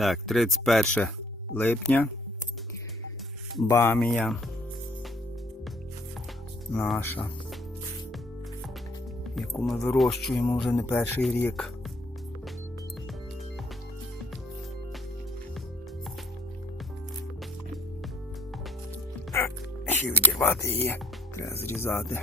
Так, 31 липня. Бамія. Наша. Яку ми вирощуємо вже не перший рік. Ще відірвати її. Треба зрізати.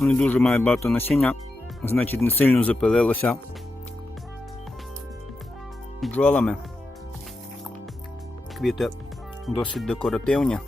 Не дуже має багато насіння, значить не сильно запилилося бджолами. Квіти досить декоративні.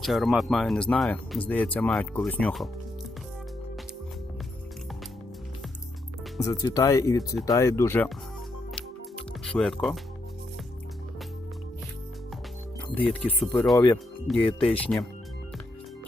Чи аромат маю, не знаю. Здається, мають колись нюхав. Зацвітає і відцвітає дуже швидко. Дає такі суперові дієтичні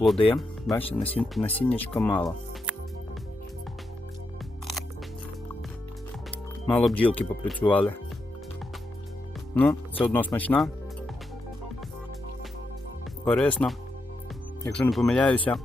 плоди. Бачите, насін... насіннячка мало. Мало бджілки попрацювали. Ну, це одно смачна. Корисна. Якщо не помиляюся,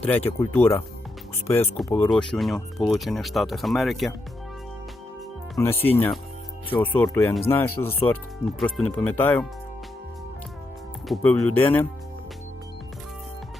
третя культура у списку по вирощуванню в Сполучених Штатах Америки. Насіння цього сорту я не знаю, що за сорт, просто не пам'ятаю. Купив людини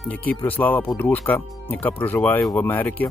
який прислала подружка, яка проживає в Америці,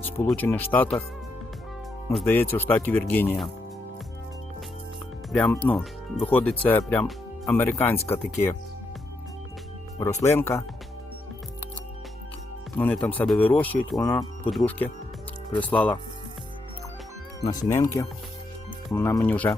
в Сполучених Штатах, здається, в штаті Віргінія. Прям, ну, виходить, це прям американська таки рослинка. Вони там себе вирощують, вона подружки прислала насінинки, вона мені вже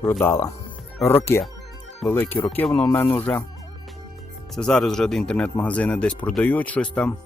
продала. Роки. Великі роки воно в мене вже. Це зараз вже інтернет-магазини десь продають щось там.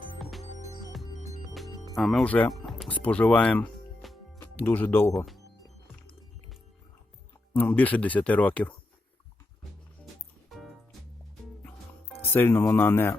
А ми вже споживаємо дуже довго. Ну, Більше 10 років. Сильно вона не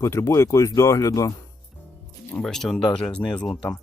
потребує якогось догляду. Бачите, вон навіть знизу там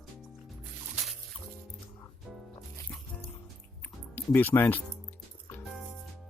більш-менш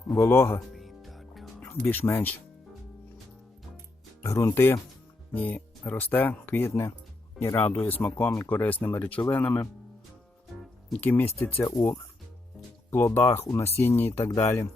волога більш-менш ґрунти і росте, квітне і радує смаком і корисними речовинами, які містяться у плодах, у насінні і так далі.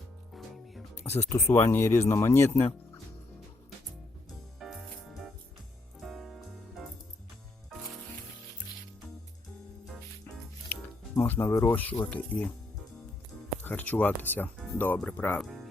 Застосування є різноманітне. Можна вирощувати і харчуватися добре, правильно.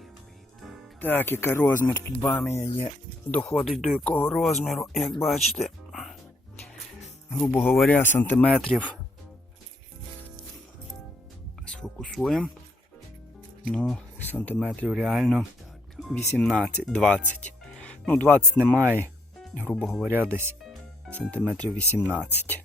Так, яка розмір тут бамія є. Доходить до якого розміру, як бачите, грубо говоря, сантиметрів. Сфокусуємо. Ну, сантиметрів реально 18-20. Ну, 20 немає, грубо говоря, десь сантиметрів 18.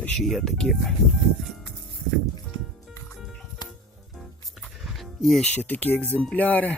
Та ще є такі. Є ще такі екземпляри.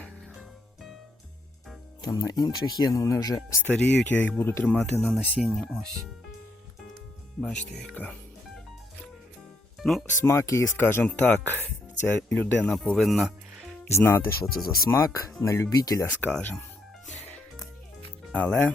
Там на інших є, але вони вже старіють, я їх буду тримати на насіння. Ось. Бачите, яка. Ну, смак її, скажімо так, ця людина повинна знати, що це за смак, на любителя, скажімо. Але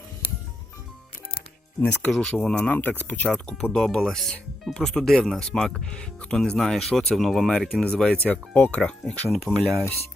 не скажу, що вона нам так спочатку подобалась. Ну, Просто дивна смак. Хто не знає, що це, воно в Америці називається як окра, якщо не помиляюсь.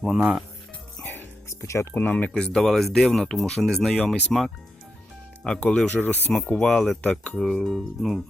Вона Спочатку нам якось здавалось дивно, тому що незнайомий смак. А коли вже розсмакували, так е, ну,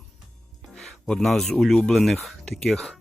одна з улюблених таких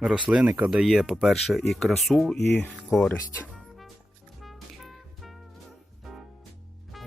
рослин, яка дає, по-перше, і красу, і користь.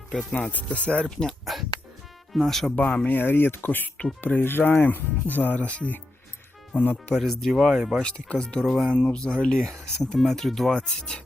15 серпня наша бамія рідко тут приїжджаємо зараз і вона перездріває, бачите, яка здоровенна взагалі сантиметрів 20.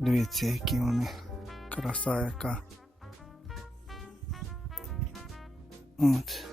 Дивіться, які вони краса яка. От.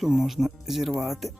Цю можна зірвати.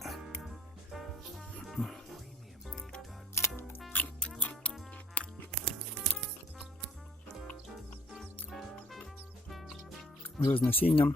Вже з насінням.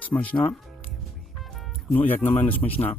Смачна. Ну, як на мене, смачна.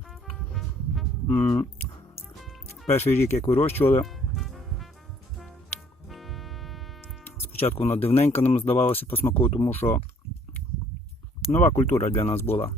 Перший рік, як вирощували, спочатку вона дивненька нам здавалося по смаку, тому що нова культура для нас була.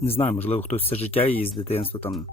Не знаю, можливо, хтось все життя її з дитинства там.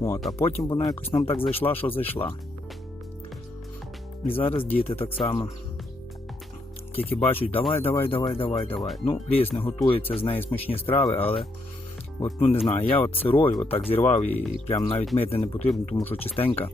От, а потім вона якось нам так зайшла, що зайшла. І зараз діти так само. Тільки бачать, давай, давай, давай, давай, давай. Ну, різне готуються з неї смачні страви, але от, ну не знаю, я от сирою от так зірвав і прям навіть мити не потрібно, тому що чистенька.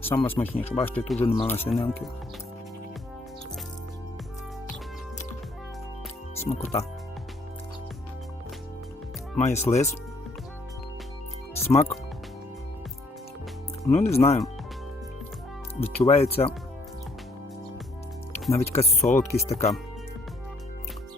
Саме смачніше, бачите, тут вже немає свининки. Смакота. Має слиз. Смак. Ну, не знаю. Відчувається навіть якась солодкість така.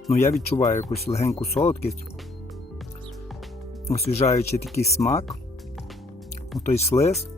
Ну, я відчуваю якусь легеньку солодкість, освіжаючи такий смак, той слиз,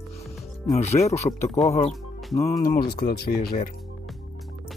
жиру, щоб такого, ну, не можу сказати, що є жир.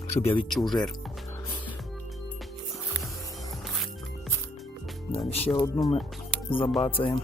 Щоб я відчув жир. Далі ще одну ми забацаємо.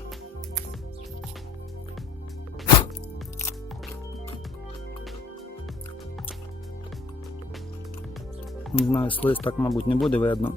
Не знаю, слиз так, мабуть, не буде видно.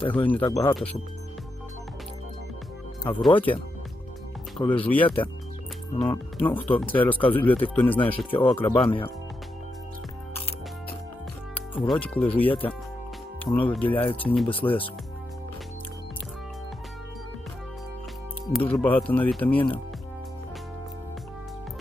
Та і не так багато, щоб. А в роті, коли жуєте, воно, ну, хто це я розказую для тих, хто не знає, що таке окра, бамія. В роті, коли жуєте, воно виділяється ніби слиз. Дуже багато на вітаміни.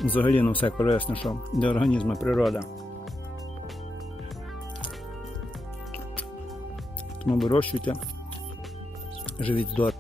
Взагалі на все корисне, що для організму природа. Тому вирощуйте, живіть здорово.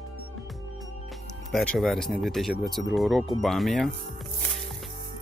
1 вересня 2022 року Бамія.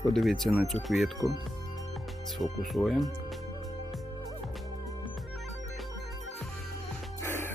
Подивіться на цю квітку. Сфокусуємо.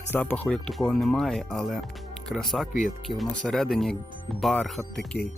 Запаху як такого немає, але краса квітки, воно всередині бархат такий.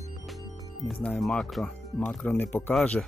Не знаю, макро, макро не покаже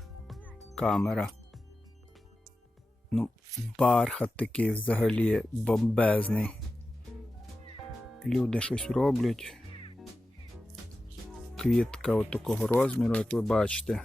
камера. Бархат такий взагалі бомбезний. Люди щось роблять. Квітка от такого розміру, як ви бачите.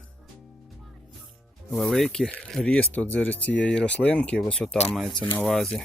Великий ріст от зараз цієї рослинки, висота мається на увазі.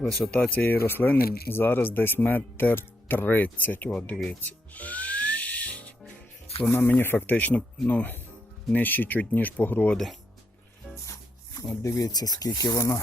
Висота цієї рослини зараз десь метр тридцять, от дивіться. Вона мені фактично ну, нижче чуть, ніж по груди. От дивіться, скільки вона,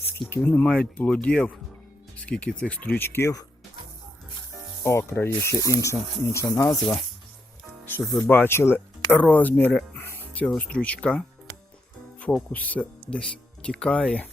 скільки вони мають плодів, скільки цих стрючків. Окра є ще інша, інша назва, щоб ви бачили розміри цього стручка. Фокус десь тікає.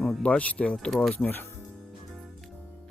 От бачите, от розмір.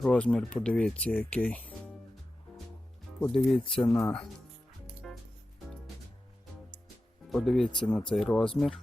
Розмір, подивіться який. Подивіться на подивіться на цей розмір.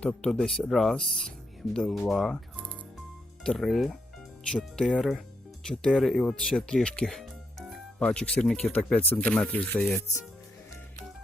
Тобто десь раз, два, три, чотири, чотири і от ще трішки пачок сірників, так 5 см здається.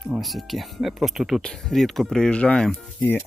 Ось які. Ми просто тут рідко приїжджаємо і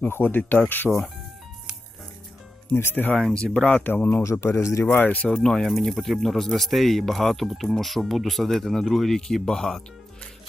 виходить так, що не встигаємо зібрати, а воно вже перезріває. Все одно я, мені потрібно розвести її багато, тому що буду садити на другий рік її багато.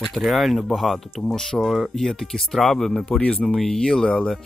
От реально багато, тому що є такі страви, ми по-різному її їли, але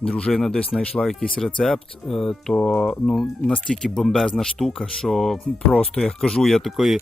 дружина десь знайшла якийсь рецепт, е, то ну, настільки бомбезна штука, що просто я кажу, я такої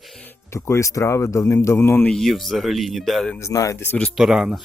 такої страви давним-давно не їв взагалі ніде, не знаю, десь в ресторанах.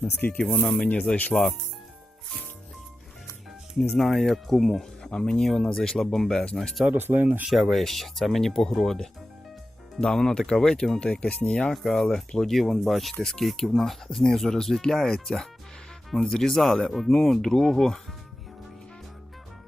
Наскільки вона мені зайшла. Не знаю як кому, а мені вона зайшла бомбезно. Ось ця рослина ще вища, це мені погроди. Да, вона така витягнута, якась ніяка, але плодів, вон, бачите, скільки вона знизу розвітляється. Вон зрізали одну, другу,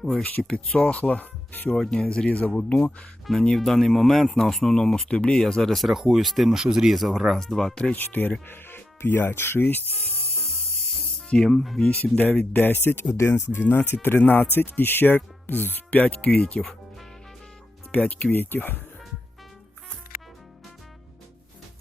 вище підсохла. Сьогодні зрізав одну. На ній в даний момент на основному стеблі я зараз рахую з тими, що зрізав. Раз, два, три, чотири, п'ять, шість, сім, вісім, дев'ять, десять, одинадцять, дванадцять, тринадцять і ще з п'ять квітів. П'ять квітів.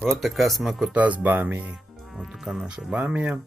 От така смакота з бамії. От така наша бамія.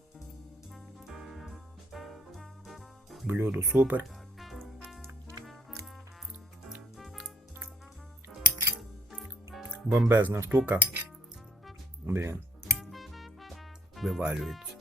Блюдо супер. Бомбезна штука. Блін. Вивалюється.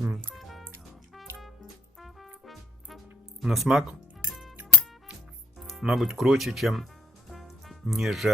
М. На смак, мабуть, круче, ніж niż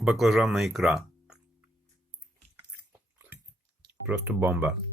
baklażana ikra. Po prostu bomba.